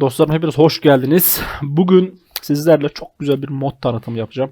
Dostlarım hepiniz hoş geldiniz. Bugün sizlerle çok güzel bir mod tanıtımı yapacağım.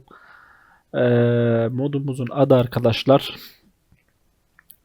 Ee, modumuzun adı arkadaşlar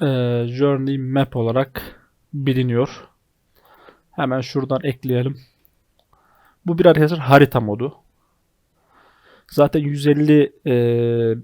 ee, Journey Map olarak biliniyor. Hemen şuradan ekleyelim. Bu bir arkadaşlar harita modu. Zaten 150 ee,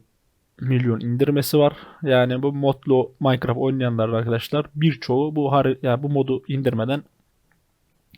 milyon indirmesi var. Yani bu modlu Minecraft oynayanlar arkadaşlar birçoğu bu hari yani bu modu indirmeden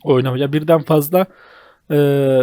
oynamaya birden fazla e,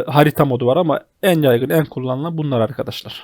harita modu var ama en yaygın en kullanılan bunlar arkadaşlar.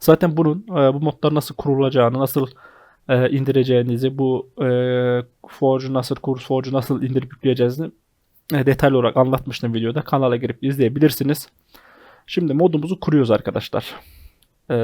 Zaten bunun e, bu modlar nasıl kurulacağını, nasıl e, indireceğinizi, bu e, Forge'u nasıl kurs Forge'u nasıl indirip yükleyeceğinizi e, detaylı olarak anlatmıştım videoda. Kanala girip izleyebilirsiniz. Şimdi modumuzu kuruyoruz arkadaşlar. E,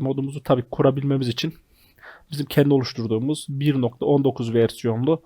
modumuzu tabii kurabilmemiz için bizim kendi oluşturduğumuz 1.19 versiyonlu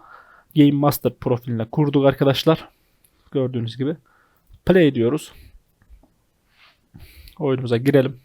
Game Master profiline kurduk arkadaşlar. Gördüğünüz gibi. Play diyoruz. Oyunumuza girelim.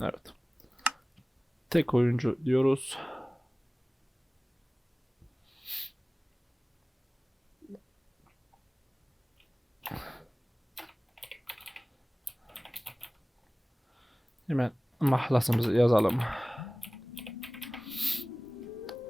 Evet. Tek oyuncu diyoruz. Hemen mahlasımızı yazalım.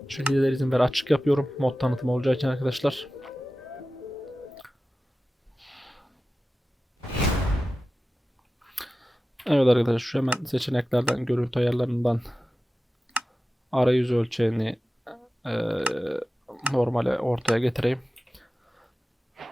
Şu hileler izin ver açık yapıyorum. Mod tanıtımı olacağı için arkadaşlar. Evet arkadaşlar şu hemen seçeneklerden görüntü ayarlarından arayüz ölçeğini eee normale ortaya getireyim.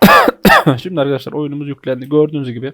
Şimdi arkadaşlar oyunumuz yüklendi. Gördüğünüz gibi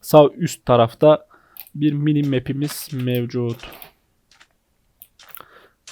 sağ üst tarafta bir mini map'imiz mevcut.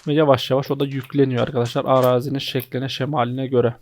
Ve yavaş yavaş o da yükleniyor arkadaşlar arazinin şekline şemaline göre.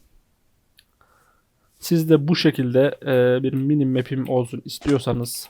Siz de bu şekilde e, bir mini map'im olsun istiyorsanız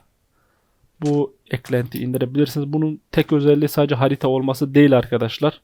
bu eklenti indirebilirsiniz. Bunun tek özelliği sadece harita olması değil arkadaşlar.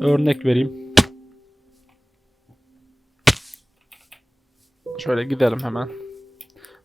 Örnek vereyim. Şöyle gidelim hemen.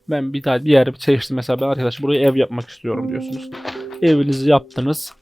Ben bir tane bir yer seçtim mesela ben arkadaş buraya ev yapmak istiyorum diyorsunuz. Evinizi yaptınız.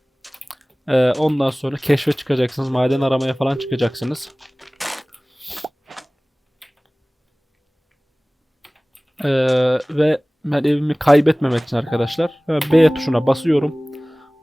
Ee, ondan sonra keşfe çıkacaksınız. Maden aramaya falan çıkacaksınız. Ee, ve ben evimi kaybetmemek için arkadaşlar B tuşuna basıyorum.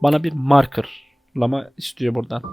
Bana bir markerlama istiyor buradan.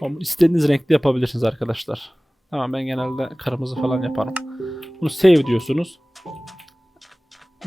Ama istediğiniz renkli yapabilirsiniz arkadaşlar. Tamam ben genelde kırmızı falan yaparım. Bunu save diyorsunuz.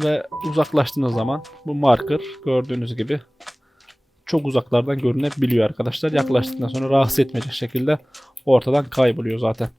Ve uzaklaştığınız zaman bu marker gördüğünüz gibi çok uzaklardan görünebiliyor arkadaşlar. Yaklaştıktan sonra rahatsız etmeyecek şekilde ortadan kayboluyor zaten.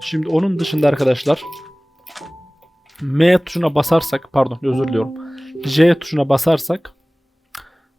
Şimdi onun dışında arkadaşlar M tuşuna basarsak pardon özür diliyorum. J tuşuna basarsak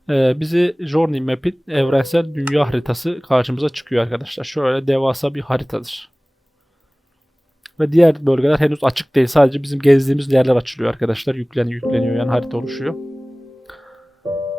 e, bizi Journey Map'in evrensel dünya haritası karşımıza çıkıyor arkadaşlar. Şöyle devasa bir haritadır. Ve diğer bölgeler henüz açık değil. Sadece bizim gezdiğimiz yerler açılıyor arkadaşlar. Yükleniyor yükleniyor yani harita oluşuyor.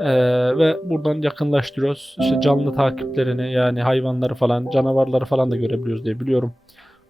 Ee, ve buradan yakınlaştırıyoruz. İşte canlı takiplerini yani hayvanları falan, canavarları falan da görebiliyoruz diye biliyorum.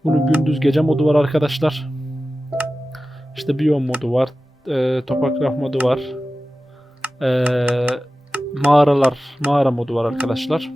Bunun gündüz gece modu var arkadaşlar. İşte biyom modu var. E, topograf modu var. E, mağaralar, mağara modu var arkadaşlar.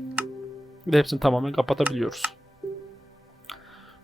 Ve hepsini tamamen kapatabiliyoruz.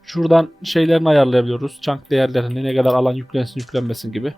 Şuradan şeylerini ayarlayabiliyoruz. Chunk değerlerini ne kadar alan yüklensin yüklenmesin gibi.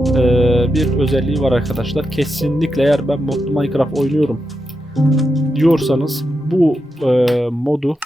Ee, bir özelliği var arkadaşlar. Kesinlikle eğer ben modlu Minecraft oynuyorum diyorsanız bu e, modu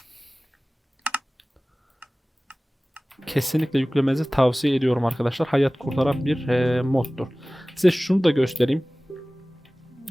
kesinlikle yüklemenizi tavsiye ediyorum arkadaşlar. Hayat kurtaran bir e, moddur. Size şunu da göstereyim.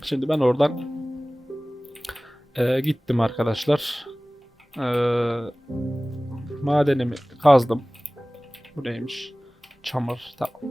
Şimdi ben oradan e, gittim arkadaşlar. E, madenimi kazdım. Bu neymiş? Çamur. Tamam.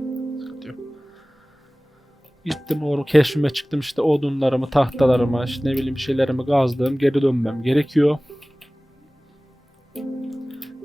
Gittim oru keşfime çıktım işte odunlarımı, tahtalarımı, işte ne bileyim şeylerimi kazdım. Geri dönmem gerekiyor.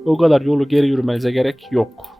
O kadar yolu geri yürümenize gerek yok.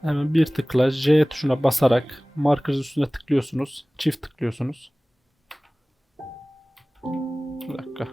Hemen bir tıkla J tuşuna basarak marker üstüne tıklıyorsunuz. Çift tıklıyorsunuz. Bir dakika.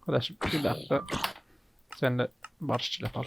Arkadaşım bir dakika. Seninle barışçıl yapalım.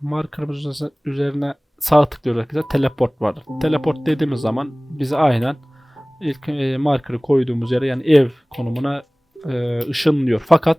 markerımızın üzerine sağ tıklıyoruz arkadaşlar. Teleport var. Teleport dediğimiz zaman bizi aynen ilk e, markerı koyduğumuz yere yani ev konumuna e, ışınlıyor. Fakat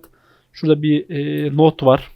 şurada bir e, not var.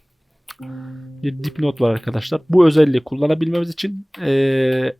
Bir dipnot var arkadaşlar. Bu özelliği kullanabilmemiz için e,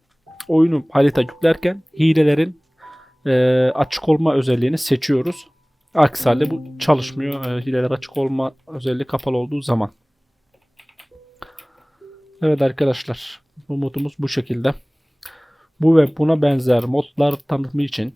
oyunu harita yüklerken hilelerin e, açık olma özelliğini seçiyoruz. Aksi halde bu çalışmıyor. E, hileler açık olma özelliği kapalı olduğu zaman. Evet arkadaşlar. Bu modumuz bu şekilde. Bu ve buna benzer modlar tanıtımı için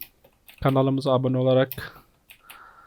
kanalımıza abone olarak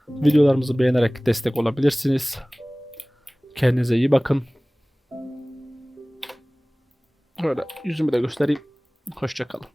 videolarımızı beğenerek destek olabilirsiniz. Kendinize iyi bakın. Böyle yüzümü de göstereyim. Hoşçakalın.